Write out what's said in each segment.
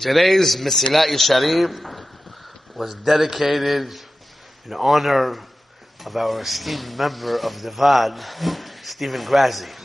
Today's Mesilat Yesharim was dedicated in honor of our esteemed member of the VAD, Stephen Grazi.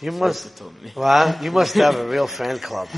You must, well, you must have a real fan club.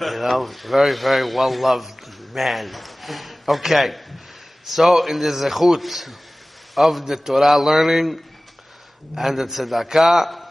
You know, very, very well loved man. Okay. So in the zechut of the Torah learning and the tzedakah,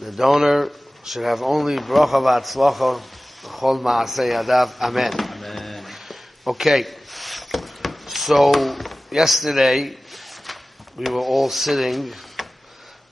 the donor should have only bracha v'atzlacha Chol Maaseh Yadav. Amen. Amen. Okay. So, yesterday, we were all sitting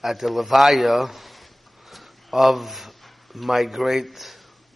at the Levaya of my great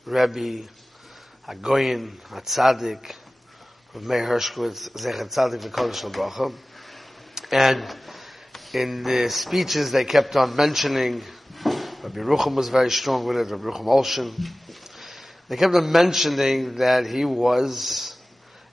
Rebbe, Hagoyin, Hatzadik, of Meir Hershkowitz, Zechat Tzadik, V'Kodesh Bracha. And in the speeches they kept on mentioning, Rabbi Rucham was very strong with it, Rabbi Rucham Olshin, they kept on mentioning that he was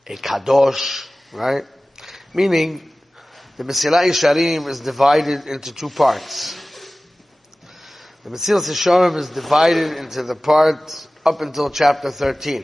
a kadosh, right? Meaning, the Mesilat Yesharim is divided into two parts. The Mesilat Yesharim is divided into the part up until chapter 13.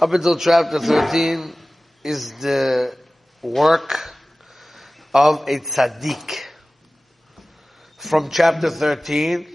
Up until chapter 13 is the work of a tzaddik. From chapter 13,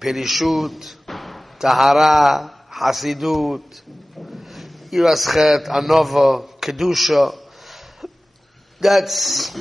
Perishut, Tahara, Hasidut, Yiras Chet, Anova, Kedusha. That's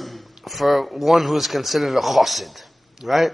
for one who is considered a chosid, right?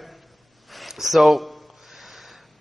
So,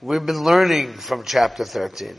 we've been learning from chapter 13.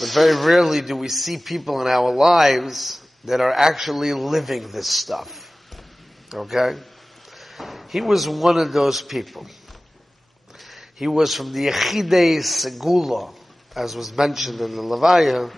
But very rarely do we see people in our lives that are actually living this stuff. Okay? He was one of those people. He was from the Yechidei Segula, as was mentioned in the Levaya.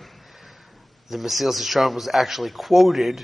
The Mesilas Yesharim was actually quoted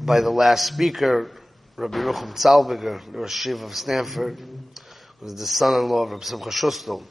by the last speaker, Rabbi Rucham Zalbiger, the Rosh of Stamford, who was the son-in-law of Rabbi Simcha Schustal.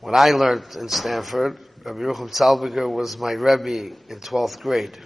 When I learned in Stamford, Rabbi Rucham Zalbiger was my Rebbe in 12th grade.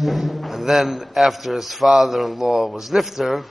And then after his father-in-law was Nifter,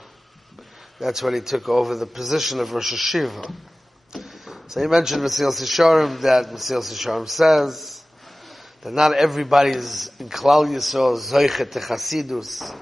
that's when he took over the position of Rosh Hashiva. So he mentioned Mesilas Yesharim that Mesilas Yesharim says that not everybody is in Klal Yisrael zoichet to Chasidus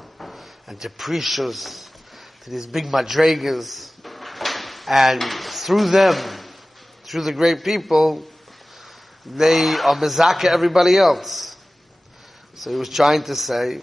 and to Prishus, to these big madregas, and through them, through the great people, they are mezaka everybody else. So he was trying to say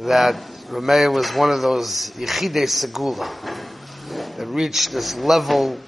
that Rameya was one of those Yechidei Segula that reached this level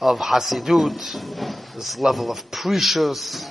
of Hasidut, this level of Prishus,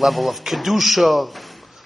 level of Kedusha,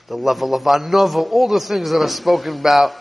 the level of Anova, all the things that are spoken about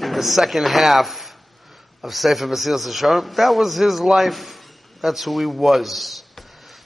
in the second half of Sefer Mesilas Yesharim. That was his life. That's who he was.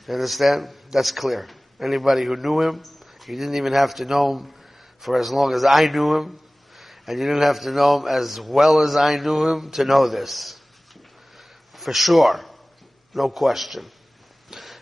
You understand? That's clear. Anybody who knew him, you didn't even have to know him for as long as I knew him, and you didn't have to know him as well as I knew him to know this. For sure. No question.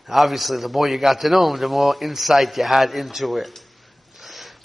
Obviously, the more you got to know him, the more insight you had into it.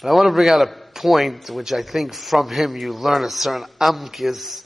But I want to bring out a point which I think from him you learn a certain amkis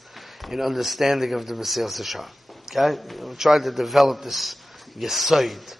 in understanding of the Mesilas Yesharim. Okay? We tried to develop this yesoid.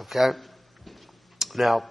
Okay? Now,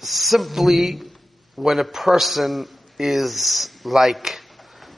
simply when a person is like,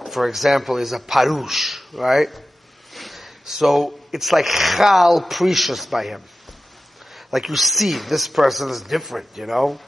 for example, is a parush, right? So it's like chal prishus by him. Like you see, this person is different, you know?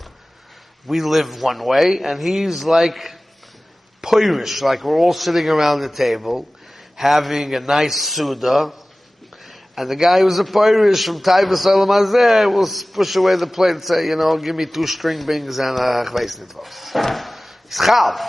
We live one way and he's like poirish, like we're all sitting around the table having a nice suda and the guy who's a Pirish from Taiva Salam Hazeh will push away the plate and say, you know, give me two string bings and a chveis nitvos. He's chal.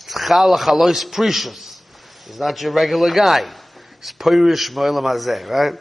It's chal chalois prishus. He's not your regular guy. He's Pirish Moilam Hazeh, right?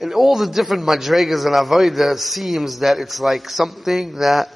And all the different madregas and avoida seems that it's like something that,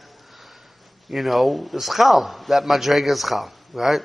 you know, is chal. That madrega is chal, right?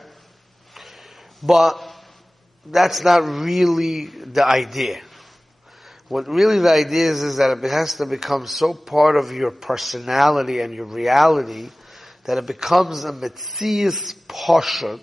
But that's not really the idea. What really the idea is, is that it has to become so part of your personality and your reality that it becomes a metzias poshut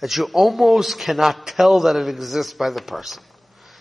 that you almost cannot tell that it exists by the person.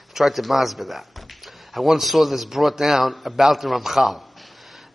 I tried to masbeh that. I once saw this brought down about the Ramchal.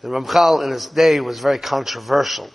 The Ramchal in his day was very controversial.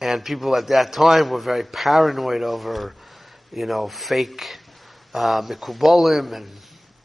And people at that time were very paranoid over, you know, fake uh, mikubolim and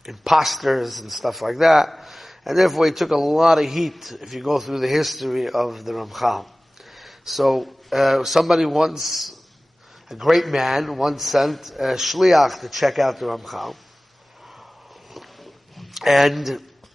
imposters and stuff like that. And therefore he took a lot of heat if you go through the history of the Ramchal. So uh, somebody once, a great man, once sent a shliach to check out the Ramchal. And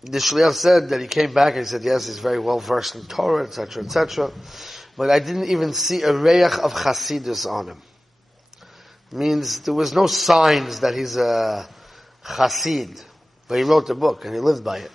the shliach said that he came back and he said, yes, he's very well versed in Torah, etc., etc. But I didn't even see a reyach of chasidus on him. Means there was no signs that he's a chasid. But he wrote the book and he lived by it.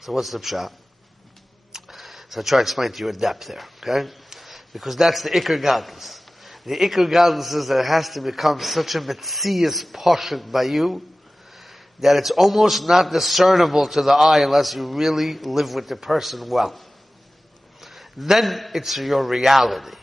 So what's the pshat? So I try to explain to you in depth there, okay? Because that's the ikr gadlus. The ikr gadlus is that it has to become such a metzias portion by you that it's almost not discernible to the eye unless you really live with the person well. Then it's your reality.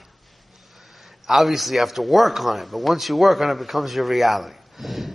Obviously you have to work on it, but once you work on it, it becomes your reality.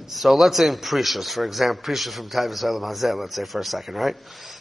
So let's say in Prishus, for example, Prishus from Taivas Elam Hazeh, let's say for a second, right?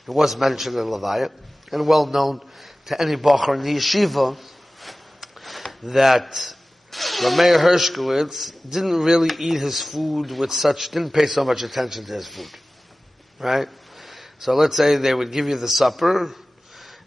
It was mentioned in Levaya, and well known to any Bachar in the yeshiva that Rameir Hershkowitz didn't really eat his food with such, didn't pay so much attention to his food. Right? So let's say they would give you the supper,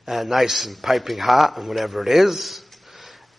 uh, nice and piping hot and whatever it is,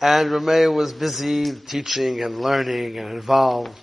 and Rameir was busy teaching and learning and involved.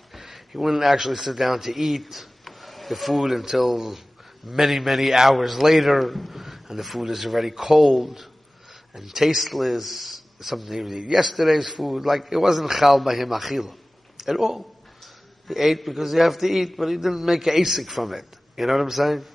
He wouldn't actually sit down to eat the food until many, many hours later, and the food is already cold and tasteless, something he would eat yesterday's food, like it wasn't chal by him achila at all. He ate because he have to eat, but he didn't make asik from it. You know what I'm saying?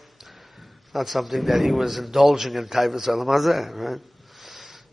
Not something that he was indulging in taivas alamazeh, right?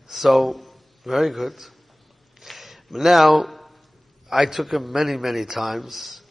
So, very good. But now, I took him many, many times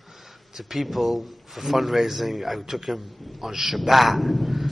to people for fundraising. I took him on Shabbat.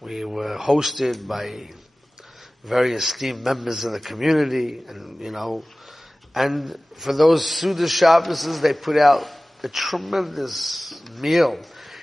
We were hosted by very esteemed members of the community, and you know, and for those Suda Shabbos, they put out a tremendous meal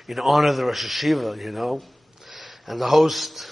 in honor of the Rosh Hashiva, you know, and the host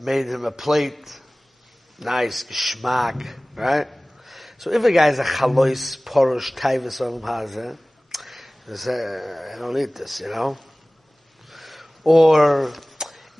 made him a plate, nice, geschmack, right? So if a guy is a chalois, porosh, taivas, olam hazeh, I don't eat this, you know? Or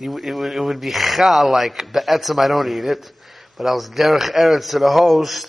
it, it, it would be chal, like, be'etzim, I don't eat it, but I was derech eretz to the host,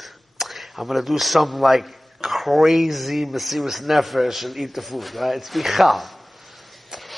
I'm gonna do some like crazy Mesiris Nefesh and eat the food, right? It's bichal.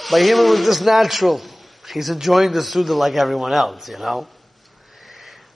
By him it was just natural. He's enjoying the Suda like everyone else, you know?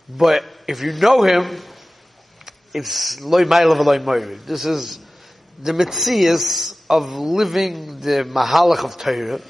But if you know him, it's loy ma'ila v'loy moiri. This is the mitzias of living the mahalach of Torah.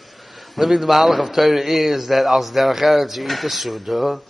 Living the mahalach of Torah is that as derech you eat the suda,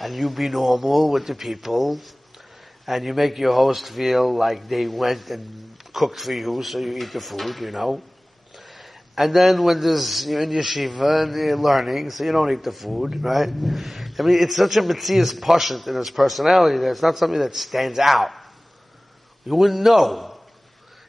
and you be normal with the people, and you make your host feel like they went and cooked for you, so you eat the food, you know. And then when there's, you're in yeshiva and you're learning, so you don't eat the food, right? I mean, it's such a mitzias pashut in his personality that it's not something that stands out. You wouldn't know.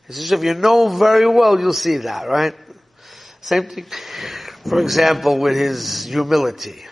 It's just if you know very well, you'll see that, right? Same thing, for example, with his humility.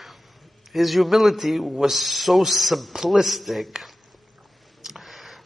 His humility was so simplistic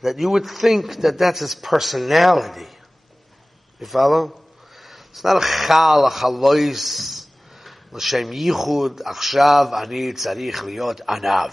that you would think that that's his personality. You follow? It's not a chal, a chalois, l'shem yichud, achshav, ani tzarich liot anav.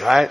Right?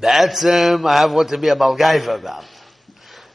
בעצם I have what to be a balgaiva about.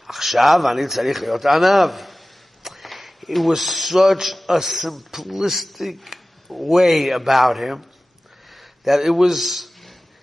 עכשיו אני צריך להיות ענב. It was such a simplistic way about him that it was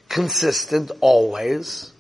consistent always.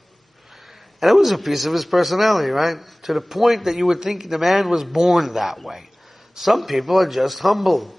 And it was a piece of his personality, right? To the point that you would think the man was born that way. Some people are just humble.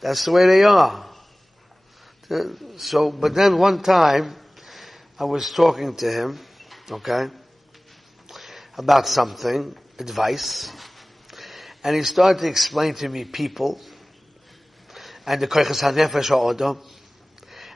That's the way they are. So, but then one time, I was talking to him, okay, about something, advice, and he started to explain to me people, and the koiches hanefesh ha'odom,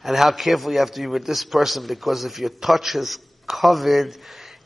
and how careful you have to be with this person because if you touch his covered,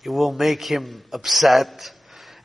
it will make him upset.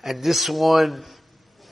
And this one,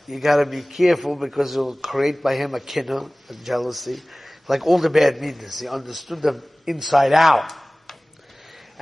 you gotta be careful because it will create by him a kinna, a jealousy, like all the bad midas. He understood them inside out.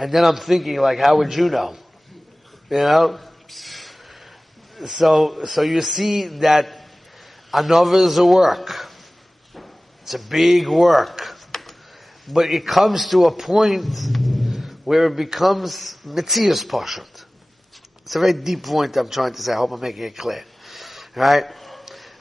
And then I'm thinking like, how would you know? You know? So, so you see that another is a work. It's a big work. But it comes to a point where it becomes mitzias pashut. It's a very deep point I'm trying to say. I hope I'm making it clear. Right?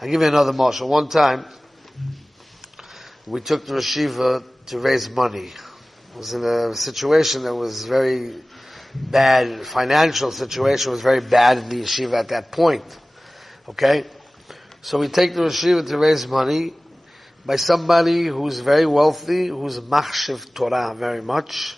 I'll give you another marshal. One time, we took the Rashiva to raise money. Was in a situation that was very bad, financial situation was very bad in the yeshiva at that point. Okay? So we take the yeshiva to raise money by somebody who's very wealthy, who's machshiv Torah very much.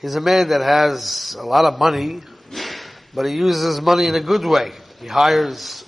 He's a man that has a lot of money, but he uses money in a good way. He hires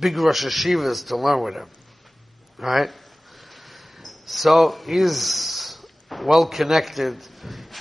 big Rosh Hashivas to learn with him. Right? So he's well connected.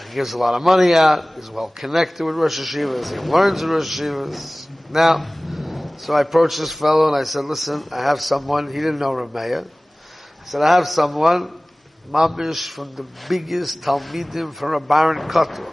He gives a lot of money out. He's well connected with Rosh Hashivas. He learns with Rosh Hashivas. Now, so I approached this fellow and I said, listen, I have someone, he didn't know Rameya. I said, I have someone, Mamish from the biggest Talmidim from a Baron Katur.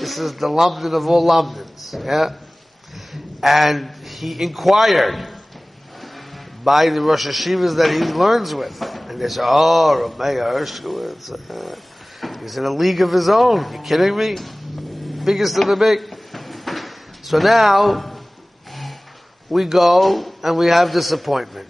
This is the Lamdin of all Lamdins, yeah? And he inquired by the Rosh Hashivas that he learns with. And they say, oh, Rameya Hershkowitz, uh, he's in a league of his own. You kidding me? Biggest of the big. So now, we go and we have disappointment.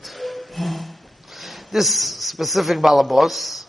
This specific balabos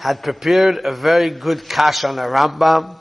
had prepared a very good kash on a Rambam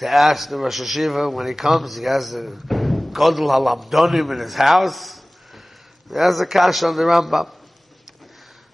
to ask the Rosh Hashiva when he comes, he has a Godel Halamdonim in his house, he has a kash on the Rambam.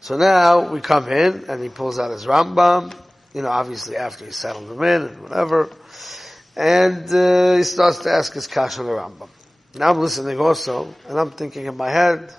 So now we come in and he pulls out his Rambam, you know, obviously after he settled them in and whatever, and uh, he starts to ask his kash on the Rambam. Now I'm listening also, and I'm thinking in my head,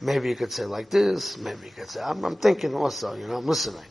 maybe you could say like this, maybe you could say, I'm, I'm thinking also, you know, I'm listening.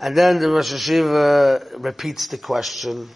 And then the Rosh Hashiva repeats the question,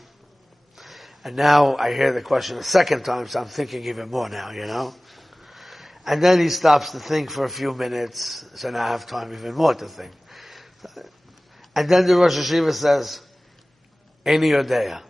and now I hear the question a second time, so I'm thinking even more now, you know. And then he stops to think for a few minutes, so now I have time even more to think. And then the Rosh Hashiva says, Ani Yodea,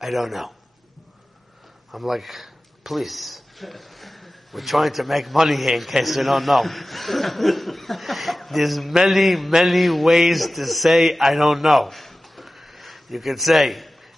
I don't know. I'm like, Please. We're trying to make money here in case you don't know. There's many, many ways to say I don't know. You could say,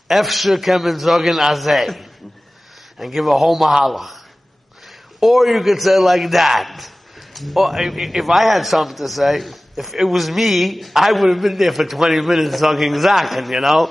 Efsher kemen zogen azeh, and give a whole mahalach. Or you could say like that. Or if I had something to say, if it was me, I would have been there for 20 minutes talking Zaken, you know?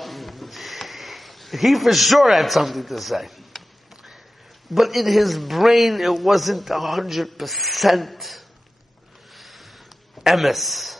He for sure had something to say. But in his brain, it wasn't a hundred percent emes.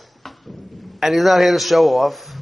And he's not here to show off.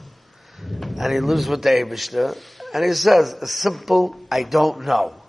And he lives with the Abishter. And he says, a simple, I don't know.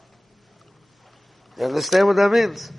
You understand what that means?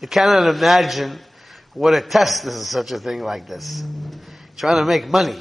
You cannot imagine what a test is such a thing like this. trying to make money.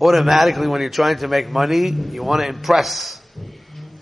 Automatically when you're trying to make money, you want to impress.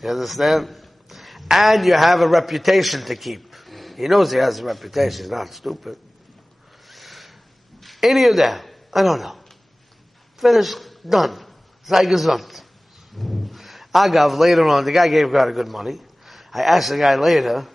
You understand? and you have a reputation to keep. He knows he has a reputation. He's not stupid. Any of that, I don't know. Finished, done. Sei. Agav, later on, the guy gave God a good money. I asked the guy later,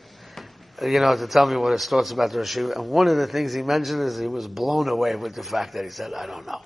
you know, to tell me what his thoughts about the Rashiva, and one of the things he mentioned is he was blown away with the fact that he said, I don't know.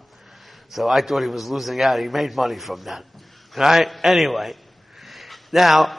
So I thought he was losing out. He made money from that. Right? Anyway. Now,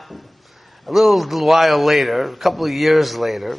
a little while later, a couple of years later,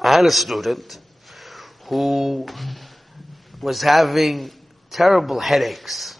I had a student who was having terrible headaches.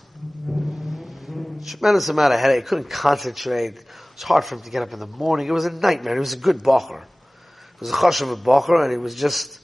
Tremendous amount of headache. Couldn't concentrate. It was hard for him to get up in the morning. It was a nightmare. He was a good bacher. He was a chashav bacher and he was just,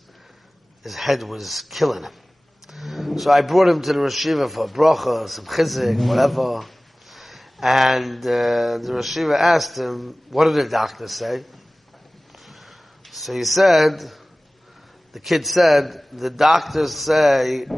his head was killing him. So I brought him to the Rashiva for a bracha, some chizik, whatever. And uh, the Rashiva asked him, what did the doctor say? So he said, the kid said, the doctors say,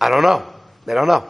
I don't know. They don't know.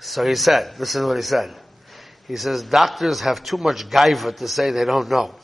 So he said, listen to what he said. He says, doctors have too much gaiva to say they don't know.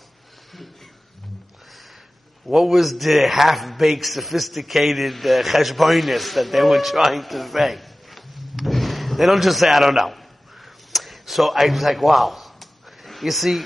What was the half-baked, sophisticated uh, that they were trying to say? They don't just say, I don't know. So I was like, wow. You see,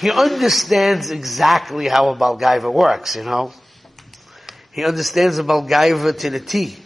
he understands exactly how a Balgaiva works, you know. He understands a Balgaiva to the T.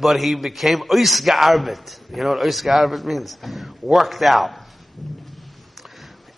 But he became Oisga Arbit. You know what Oisga Arbit means? Worked out.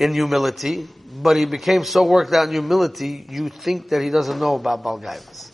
In humility. But he became so worked out in humility, you think that he doesn't know about Balgaivas.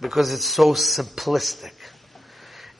Because it's so simplistic.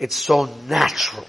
It's so natural.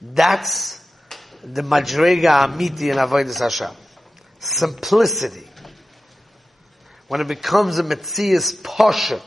That's the Madrega Amiti in Avodah Hashem. Simplicity. When it becomes a Metzias Poshet.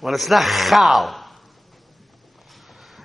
When it's not Chal.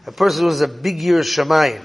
A person who's a big year Shemayim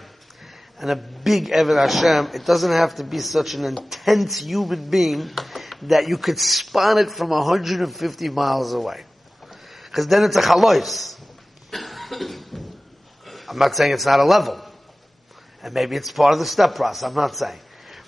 and a big Eved Hashem, it doesn't have to be such an intense human being that you could spot it from 150 miles away. Because then it's a chalois. I'm not saying it's not a level. And maybe it's part of the step process, I'm not saying.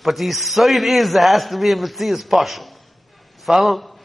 But the side is there has to be a Metzias Pasha. Follow?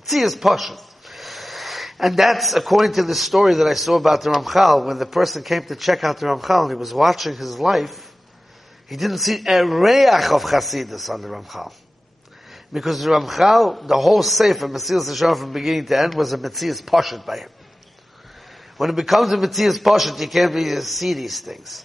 Metzias Pasha. And that's according to the story that I saw about the Ramchal, when the person came to check out the Ramchal and he was watching his life, he didn't see a reach of Chasidus on the Ramchal. Because the Ramchal, the whole Sefer, Mesilas Hashem from beginning to end, was a Metzias Pashat by him. When it becomes a Metzias Pashat, you can't really see these things.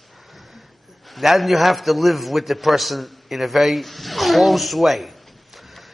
Then you have to live with the person in a very close way.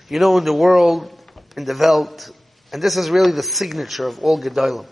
You know, in the world, in the Welt, and this is really the signature of all Gedolim.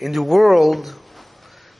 In the world,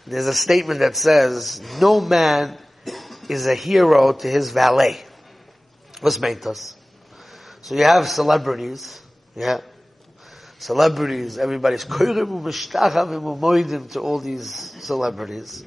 there's a statement that says, no man is a hero to his valet. What's mentos? So you have celebrities, yeah. Celebrities, everybody's to all these celebrities.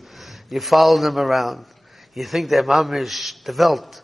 You follow them around. You think they're mamish developed,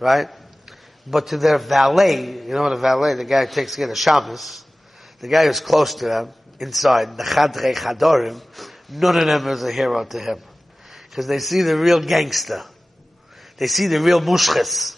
right? But to their valet, you know what a valet, the guy who takes care of the Shabbos, the guy who's close to them, inside, the Chadre Chadorim, none of them is a hero to him. Because they see the real gangster. They see the real mushches.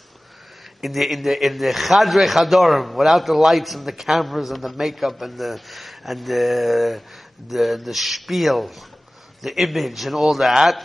In the, in the, in the Chadre Chadorim, without the lights and the cameras and the makeup and the, and the, the, the spiel, the image and all that,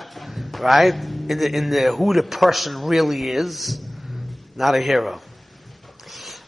right? In the, in the, who the person really is, not a hero.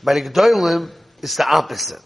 By the Gedolim, it's the opposite.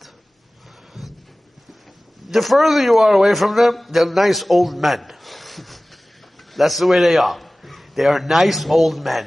The further you are away from them, they're nice old men. That's the way they are. They are nice old men.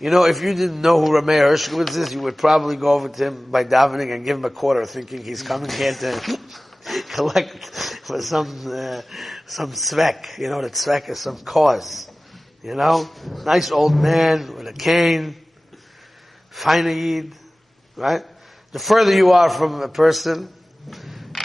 You know, if you didn't know who Ramey Hershkovitz is, you would probably go over to him by davening and give him a quarter, thinking he's coming here to collect for some uh, some svek. You know, the svek is some cause. You know, nice old man with a cane, fine right? The further you are from a person,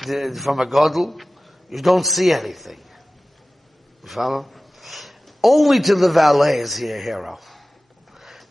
the, from a godel, you don't see anything. You follow? Only to the valet is he a hero.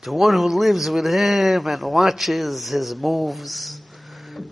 To one who lives with him and watches his moves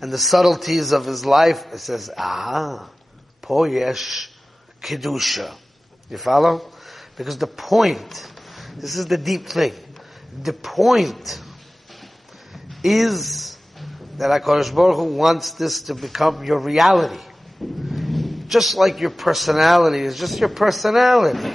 and the subtleties of his life, it says, ah, po yesh kedusha. You follow? Because the point, this is the deep thing, the point is that HaKadosh Baruch Hu wants this to become your reality. Just like your personality is just your personality.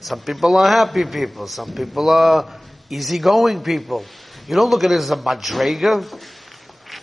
Some people are happy people. Some people are easygoing people. You don't look at it as a madrega.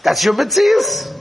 That's your mitzias.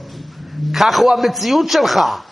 Ha-mitziut shelcha.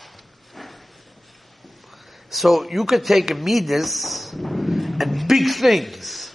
So you could take a midas and big things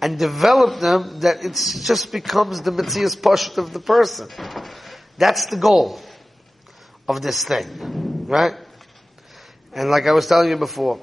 and develop them that it just becomes the Metzias Pashut of the person. That's the goal of this thing, right? And like I was telling you before,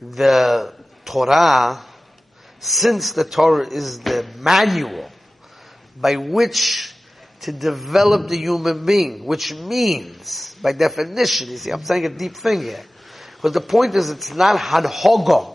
the Torah, since the Torah is the manual by which to develop the human being, which means, by definition, you see, I'm saying a deep thing here, but the point is it's not hanhogo,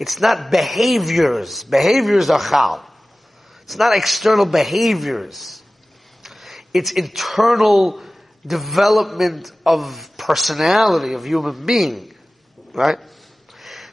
it's not behaviors. Behaviors are chal. It's not external behaviors. It's internal development of personality of human being. Right?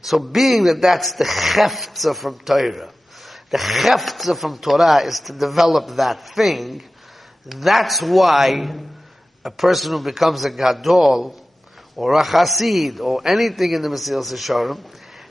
So being that that's the cheftza from Torah, the cheftza from Torah is to develop that thing. That's why a person who becomes a gadol or a chassid or anything in the Mesilas Yesharim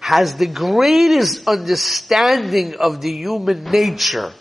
has the greatest understanding of the human nature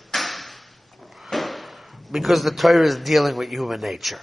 because the Torah is dealing with human nature.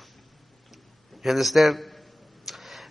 You understand?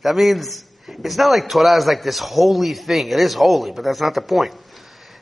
That means it's not like Torah is like this holy thing. It is holy, but that's not the point.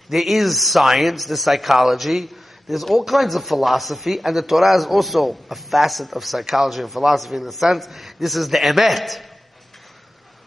There is science, the psychology, there's all kinds of philosophy, and the Torah is also a facet of psychology and philosophy in the sense, this is the emet.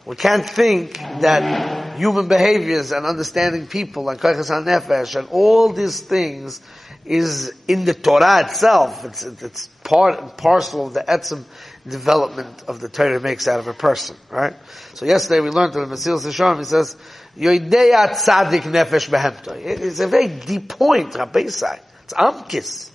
We can't think that human behaviors and understanding people and koiches nefesh and all these things is in the Torah itself. It's, it's part and parcel of the etzim development of the Torah makes out of a person, right? So yesterday we learned in the Mesilas Yesharim, he says, Yoideya tzadik nefesh behemto. It's a very deep point, Rabbi Say. It's amkis.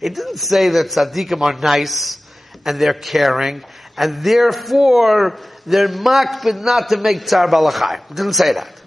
It didn't say that tzaddikim are nice and they're caring and therefore they're makbid not to make tzar balachai. It didn't say that.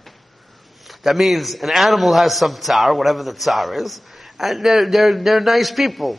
That means an animal has some tzar, whatever the tzar is, and they're, they're, they're nice people.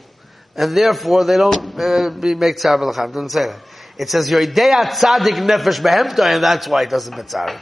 And therefore they don't uh, make tzar balachai. It doesn't say that. It says, your Yoidea tzadik nefesh behemto, and that's why it doesn't make tzar.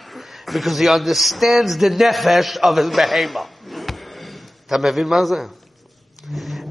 Because he understands the nefesh of his behema.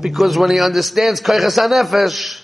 Because when he understands koiches nefesh,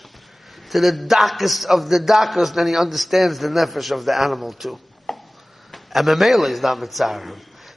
to the darkest of the darkest, then he understands the nefesh of the animal too. And Memela is not mitzvah.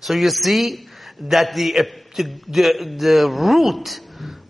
So you see that the, uh, the, the, the root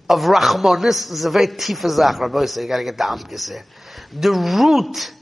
of Rachmanis is a very tifazach, Rabbi so you gotta get the amkis here. The root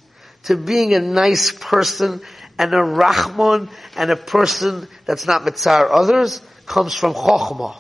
to being a nice person and a Rachman and a person that's not mitzvah others comes from Chokhmah.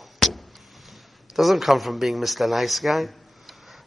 Doesn't come from being Mr. Nice Guy.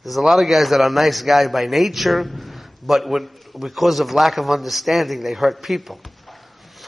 There's a lot of guys that are nice guy by nature, but because of lack of understanding, they hurt people.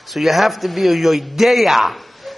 So you have to be a yoideya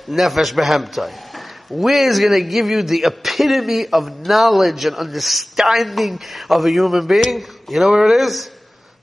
nefesh behemtoy. Where is going to give you the epitome of knowledge and understanding of a human being? You know where it is?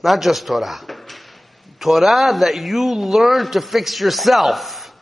Not just Torah. Torah that you learn to fix yourself.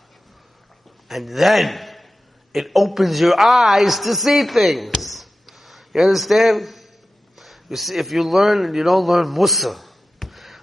And then it opens your eyes to see things. You understand? You see, if you learn and you don't learn Mussar,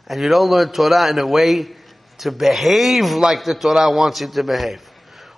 and you don't learn Torah in a way to behave like the Torah wants you to behave,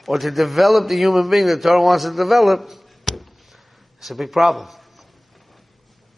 or to develop the human being the Torah wants to develop, it's a big problem.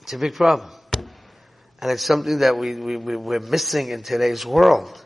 It's a big problem. And it's something that we, we, we're missing in today's world.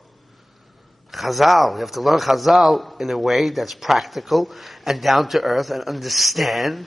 Chazal. You have to learn Chazal in a way that's practical and down to earth and understand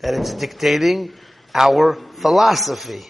that it's dictating our philosophy.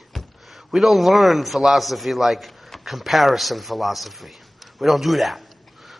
We don't learn philosophy like comparison philosophy. We don't do that.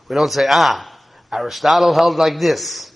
We don't say, ah, Aristotle held like this,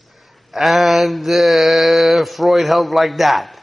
and uh, Freud held like that.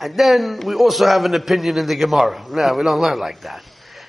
And then we also have an opinion in the Gemara. No, we don't learn like that.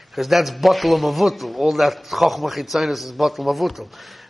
Because that's bottle mavutal. All that chokhmah chitzonis is bottle mavutal.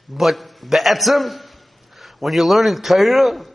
But be'etzem, when you're learning Torah,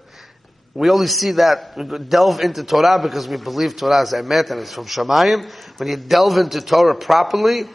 we only see that, delve into Torah because we believe Torah is Emet and it's from Shemayim. When you delve into Torah properly,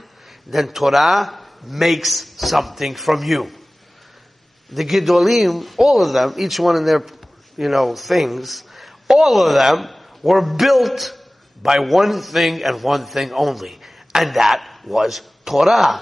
then Torah makes something from you. The Gidolim, all of them, each one in their, you know, things, all of them were built by one thing and one thing only. And that was Torah.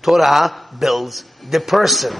Torah builds the person.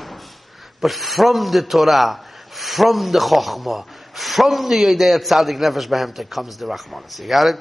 But from the Torah, from the Chokhmah, from the Yodea Tzadik Nefesh Behemte comes the Rahmanas. You got it?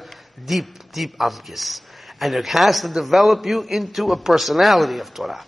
Deep, deep Amkis. And it has to develop you into a personality of Torah.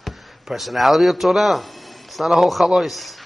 Personality of Torah. It's not a whole chalois.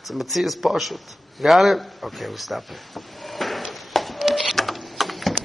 It's a Metzias Pashut. Got it? Okay, we'll stop here.